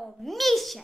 to misie.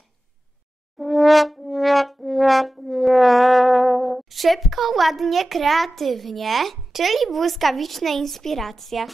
Szybko, ładnie, kreatywnie, czyli błyskawiczna inspiracja.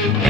Bye.